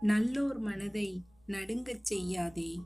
நல்லோர் மனதை நடுங்கச் செய்யாதே.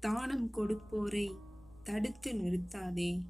தானம் கொடுப்போரை தடுத்து நிறுத்தாதே.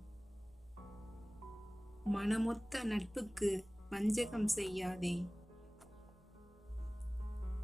மனமொத்த நட்புக்கு வஞ்சகம் செய்யாதே.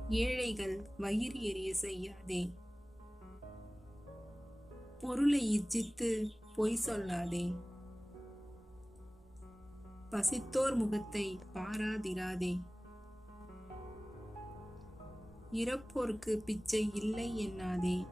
ஏழைகள் வயிறு எரிய செய்யாதே. பொருளை இச்சித்து பொய் சொல்லாதே. பசித்தோர் முகத்தை பாராதிராதே. இறப்போர்க்கு பிச்சை இல்லை எண்ணாதே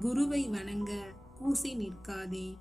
குருவை வணங்க கூசி நிற்காதே?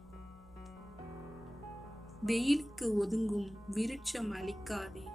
வெயிலுக்கு ஒதுங்கும் விருட்சம் அளிக்காதே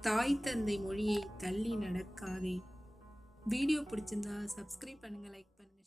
தாய் தந்தை மொழியை தள்ளி நடக்காதே? வீடியோ பிடிச்சிருந்தா சப்ஸ்கிரைப் பண்ணுங்க லைக்